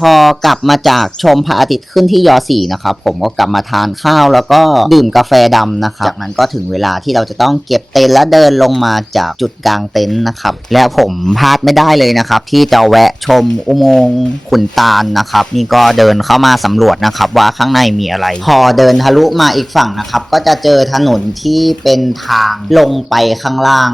พอกลับมาจากชมพระอาทิตย์ขึ้นที่ยอสี่นะครับผมก็กลับมาทานข้าวแล้วก็ดื่มกาแฟดำนะครับจากนั้นก็ถึงเวลาที่เราจะต้องเก็บเต็นท์และเดินลงมาจากจุดกลางเต็นท์นะครับและผมพลาดไม่ได้เลยนะครับ ที่จะแวะชมอุโมงค์ขุนตาลนะครับ นี่ก็เดินเข้ามาสำรวจนะครับว่าข้างในมีอะไร พอเดินทะลุมาอีกฝั่งนะครับ ก็จะเจอถนนที่เป็นทางลงไปข้างล่าง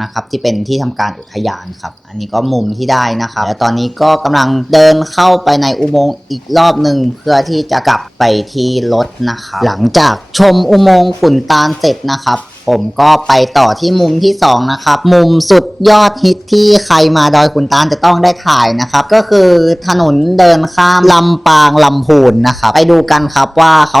นะครับที่เป็นที่ทำการอุทยานครับ อันนี้ก็มุมที่ได้นะครับและตอนนี้ก็กำลังเดินเข้าไปในอุอุโมงค์อีกรอบหนึ่งเพื่อที่จะกลับไปที่รถนะครับ หลังจากชมอุโมงค์ขุนตาลเสร็จนะครับ ผมก็ไปต่อที่มุมที่2นะครับมุมสุดยอดฮิตที่ใครมาดอยขุนตาลจะต้องได้ถ่ายนะครับก็คือถนนเดินข้ามลำปางลำพูนนะครับไปดูกันครับว่าเขา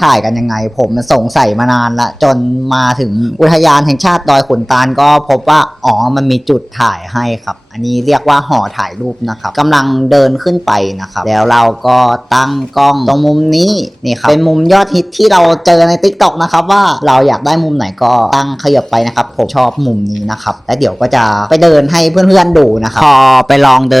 ถ่ายกันยังไง ผมสงสัยมานานละจนมาถึงอุทยานแห่งชาติดอยขุนตาลก็พบว่าอ๋อมันมีจุดถ่ายให้ครับ อันนี้เรียกว่าหอถ่ายรูปนะครับกำลังเดินขึ้นไปนะครับแล้วเราก็ตั้งกล้องตรงมุมนี้นี่ครับเป็นมุมยอดฮิตที่เราเจอใน t ิ k t o k นะครับว่าเราอยากได้มุมไหนก็ตั้งขยับไปนะครับ ผมชอบมุมนี้นะครับ แล้วเดี๋ยวก็จะไปเดินให้เพื่อนๆดูนะครับพอไปลองเดิ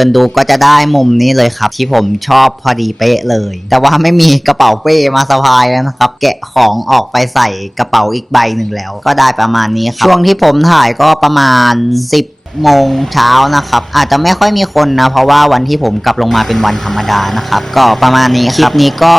นดูก็จะได้มุมนี้เลยครับ ที่ผมชอบพอดีเป๊ะเลย แต่ว่าไม่มีกระเป๋าเป้มาสะพายแล้วนะครับ แกะของออกไปใส่กระเป๋าอีกใบหนึ่งแล้ว ก็ได้ประมาณนี้ครับช่วงที่ผมถ่ายก็ประมาณ 10 โมงเช้านะครับ อาจจะไม่ค่อยมีคนนะ เพราะว่าวันที่ผมกลับลงมาเป็นวันธรรมดานะครับ ก็ประมาณนี้ครับคลิปนี้ก็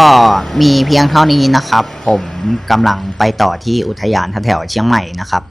มีเพียงเท่านี้นะครับ ผมกำลังไปต่อที่อุทยานแถวเชียงใหม่นะครับ